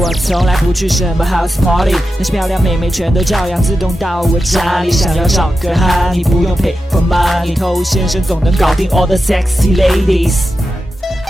我从来不去什么 house party，那些漂亮妹妹全都照样自动到我家里。想要找个哈，你不用 pay for money，偷先生总能搞定 all the sexy ladies。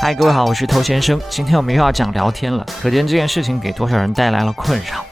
嗨，各位好，我是偷先生。今天我们又要讲聊天了，可见这件事情给多少人带来了困扰。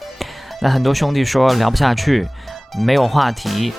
那很多兄弟说聊不下去，没有话题，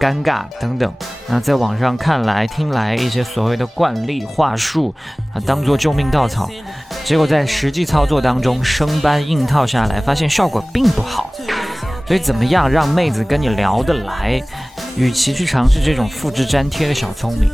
尴尬等等。那在网上看来听来，一些所谓的惯例话术啊，当做救命稻草。结果在实际操作当中生搬硬套下来，发现效果并不好。所以怎么样让妹子跟你聊得来？与其去尝试这种复制粘贴的小聪明，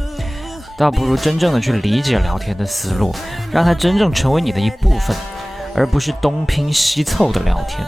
倒不如真正的去理解聊天的思路，让它真正成为你的一部分，而不是东拼西凑的聊天。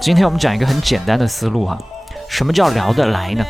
今天我们讲一个很简单的思路哈，什么叫聊得来呢？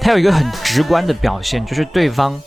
它有一个很直观的表现，就是对方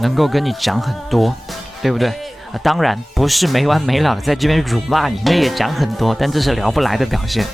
能够跟你讲很多，对不对啊？当然不是没完没了的在这边辱骂你，那也讲很多，但这是聊不来的表现。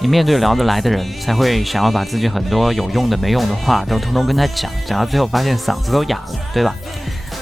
你面对聊得来的人，才会想要把自己很多有用的、没用的话都通通跟他讲，讲到最后发现嗓子都哑了，对吧？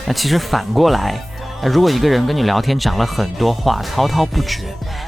那其实反过来，那如果一个人跟你聊天讲了很多话，滔滔不绝，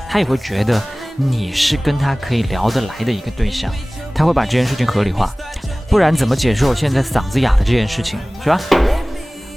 他也会觉得你是跟他可以聊得来的一个对象，他会把这件事情合理化。不然怎么解释我现在嗓子哑的这件事情，是吧？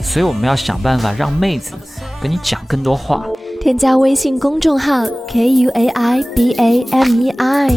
所以我们要想办法让妹子跟你讲更多话。添加微信公众号 k u a i b a m e i，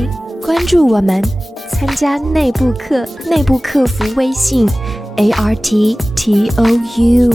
关注我们，参加内部课，内部客服微信 a r t t o u。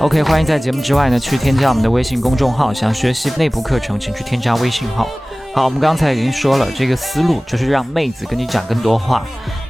OK，欢迎在节目之外呢去添加我们的微信公众号，想学习内部课程，请去添加微信号。好，我们刚才已经说了，这个思路就是让妹子跟你讲更多话。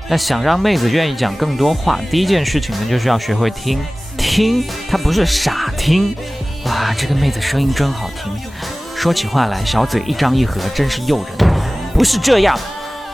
那想让妹子愿意讲更多话，第一件事情呢，就是要学会听。听，她不是傻听。哇，这个妹子声音真好听，说起话来小嘴一张一合，真是诱人。不是这样，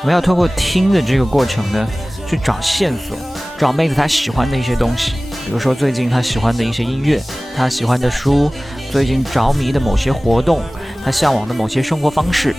我们要通过听的这个过程呢，去找线索，找妹子她喜欢的一些东西。比如说最近她喜欢的一些音乐，她喜欢的书，最近着迷的某些活动。她向往的某些生活方式，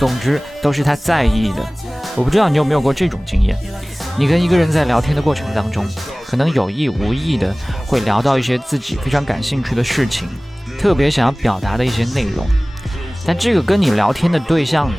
总之都是他在意的。我不知道你有没有过这种经验：你跟一个人在聊天的过程当中，可能有意无意的会聊到一些自己非常感兴趣的事情，特别想要表达的一些内容。但这个跟你聊天的对象呢，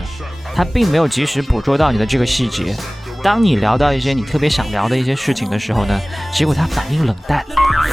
他并没有及时捕捉到你的这个细节。当你聊到一些你特别想聊的一些事情的时候呢，结果他反应冷淡，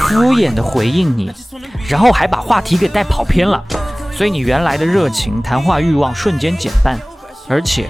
敷衍的回应你，然后还把话题给带跑偏了。所以你原来的热情、谈话欲望瞬间减半，而且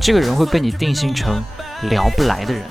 这个人会被你定性成聊不来的人。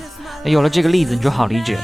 那有了这个例子，你就好理解了。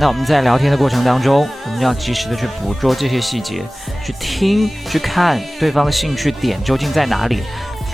那我们在聊天的过程当中，我们要及时的去捕捉这些细节，去听、去看对方的兴趣点究竟在哪里。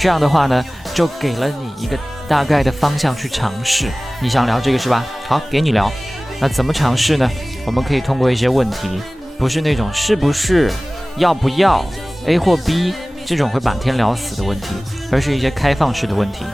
这样的话呢，就给了你一个大概的方向去尝试。你想聊这个是吧？好，给你聊。那怎么尝试呢？我们可以通过一些问题，不是那种是不是、要不要。A 或 B 这种会把天聊死的问题，而是一些开放式的问题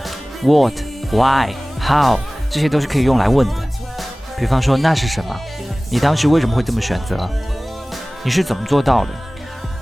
，What、Why、How 这些都是可以用来问的。比方说，那是什么？你当时为什么会这么选择？你是怎么做到的？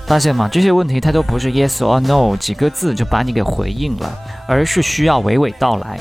发现吗？这些问题它都不是 Yes or No 几个字就把你给回应了，而是需要娓娓道来。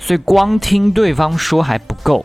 所以光听对方说还不够，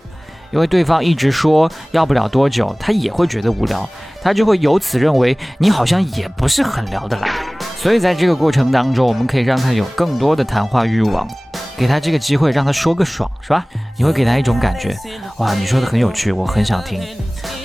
因为对方一直说要不了多久，他也会觉得无聊。他就会由此认为你好像也不是很聊得来，所以在这个过程当中，我们可以让他有更多的谈话欲望，给他这个机会，让他说个爽，是吧？你会给他一种感觉，哇，你说的很有趣，我很想听。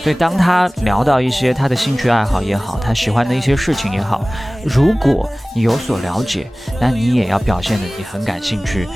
所以当他聊到一些他的兴趣爱好也好，他喜欢的一些事情也好，如果你有所了解，那你也要表现的你很感兴趣，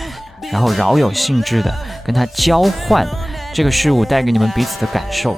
然后饶有兴致的跟他交换这个事物带给你们彼此的感受。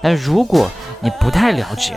但如果你不太了解，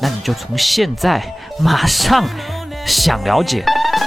那你就从现在马上想了解。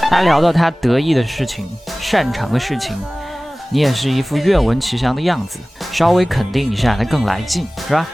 他聊到他得意的事情、擅长的事情，你也是一副愿闻其详的样子，稍微肯定一下，他更来劲，是吧？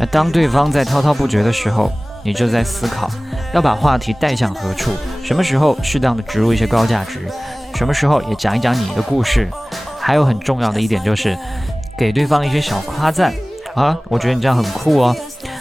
那当对方在滔滔不绝的时候，你就在思考要把话题带向何处，什么时候适当的植入一些高价值，什么时候也讲一讲你的故事。还有很重要的一点就是，给对方一些小夸赞。啊，我觉得你这样很酷哦，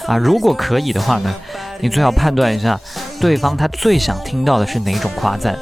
啊，如果可以的话呢，你最好判断一下对方他最想听到的是哪种夸赞，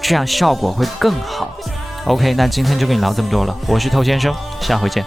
这样效果会更好。OK，那今天就跟你聊这么多了，我是偷先生，下回见。